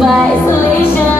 by isolation